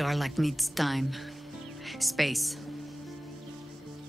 Karlach needs time, space.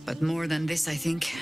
But more than this, I think.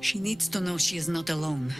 She needs to know she is not alone.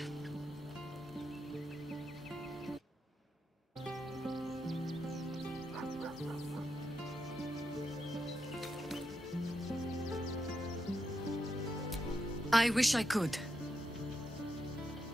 I wish I could.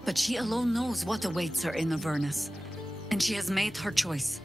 But she alone knows what awaits her in Avernus. And she has made her choice.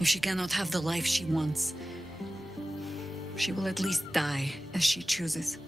If she cannot have the life she wants, she will at least die as she chooses.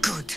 Good.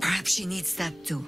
Perhaps she needs that too.